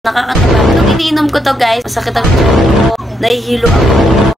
Nakakataba. Nung iniinom ko to guys, masakit ang ko. Nahihilo ako.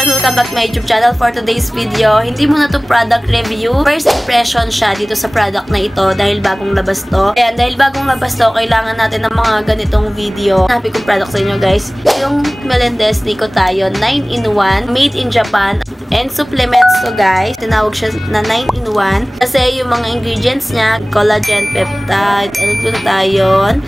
Everyone, welcome back to my YouTube channel for today's video. Hindi muna to product review. First impression siya dito sa product na ito dahil bagong labas to. Ayan, dahil bagong labas to, kailangan natin ng mga ganitong video. Happy kong product sa inyo guys. Yung Melendez Nicotion 9-in-1, made in Japan. And supplements to guys. Tinawag siya na 9-in-1. Kasi yung mga ingredients niya, collagen, peptide, L-glutathione,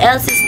L-cysteine,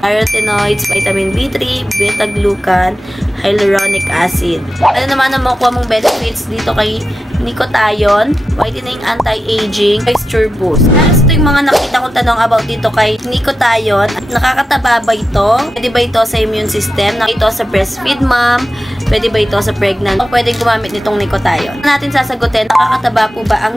carotenoids, vitamin B3, beta-glucan, hyaluronic acid. Ano naman ang makukuha mong benefits dito kay Nicotion, whitening, anti-aging, moisture boost. Halos ito yung mga nakita kong tanong about dito kay Nicotion. Nakakataba ba ito? Pwede ba ito sa immune system? Ito sa breastfeed mom? Pwede ba ito sa pregnant? O pwede gumamit nitong Nicotion? Natin sasagutin, nakakataba po ba ang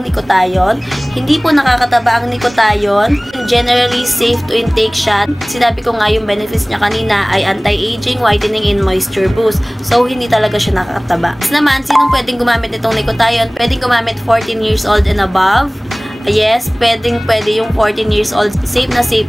Nicotion? Hindi po nakakataba ang Nicotion. Generally safe to intake siya. Sinabi ko nga yung benefits niya kanina ay anti-aging, whitening, and moisture boost. So, hindi talaga siya nakakataba. Tapos naman, sinong pwedeng gumamit nitong Nicotion? Pwedeng gumamit 14 years old and above. Yes, pwedeng pwede yung 14 years old. Safe na safe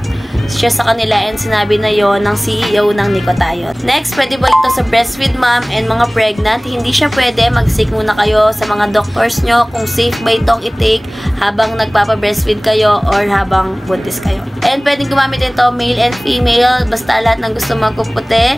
siya sa kanila and sinabi na yon ng CEO ng Nicotion. Next, pwede ba ito sa breastfeed mom and mga pregnant? Hindi siya pwede. Mag-seek muna kayo sa mga doctors nyo kung safe ba itong i-take habang nagpapa-breastfeed kayo or habang buntis kayo. And pwedeng gumamit ito male and female. Basta lahat ng gusto magpuputi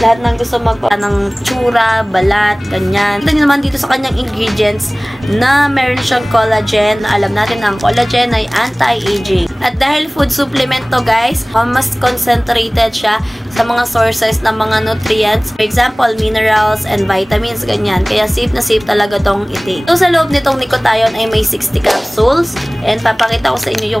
lahat ng gusto magpa ng tsura, balat, ganyan. Ito naman dito sa kanyang ingredients na meron siyang collagen alam natin na ang collagen ay anti-aging. At dahil food supplement to guys, mas concentrated siya sa mga sources ng mga nutrients. For example, minerals and vitamins, ganyan. Kaya safe na safe talaga tong i-take. So, sa loob nitong Nicotion ay may 60 capsules. And papakita ko sa inyo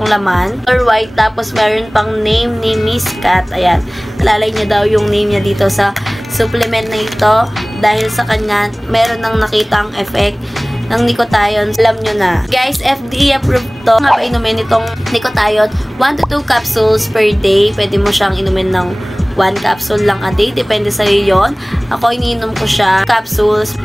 yung laman. Or white, tapos meron pang name ni Miss Cat. Ayan. Lalay niya daw yung name niya dito sa supplement na ito. Dahil sa kanya, meron nang nakitang effect ng Nicotion. Alam nyo na. Guys, FDA approved to. Nga ba inumin itong Nicotion? 1 to 2 capsules per day. Pwede mo siyang inumin ng one capsule lang a day. Depende sa iyo yon. Ako, iniinom ko siya capsules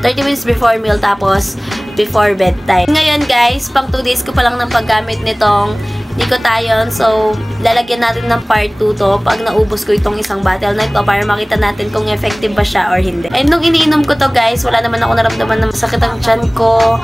30 minutes before meal tapos before bedtime. Ngayon guys, pang 2 days ko pa lang ng paggamit nitong Nicotion. So, lalagyan natin ng part 2 to pag naubos ko itong isang bottle na ito para makita natin kung effective ba siya or hindi. And nung iniinom ko to guys, wala naman ako naramdaman na masakit ang tiyan ko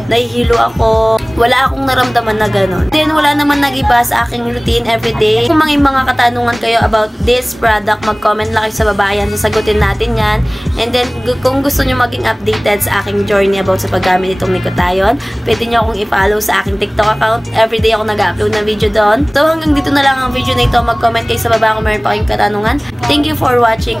nahihilo ako. Wala akong naramdaman na ganun. Then, wala naman nag-iba sa aking routine everyday. Kung mga mga katanungan kayo about this product, mag-comment lang kayo sa baba yan. Sasagutin natin yan. And then, kung gusto nyo maging updated sa aking journey about sa paggamit itong Nicotion, pwede nyo akong i-follow sa aking TikTok account. Everyday ako nag-upload ng video doon. So, hanggang dito na lang ang video na ito. Mag-comment kayo sa baba kung meron pa kayong katanungan. Thank you for watching.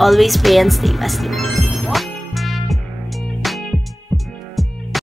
Always pray and stay positive.